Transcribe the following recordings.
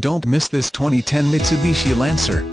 Don't miss this 2010 Mitsubishi Lancer.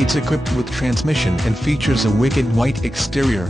It's equipped with transmission and features a wicked white exterior.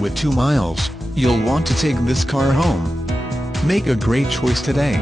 With 2 miles, you'll want to take this car home. Make a great choice today.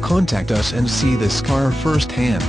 Contact us and see this car firsthand.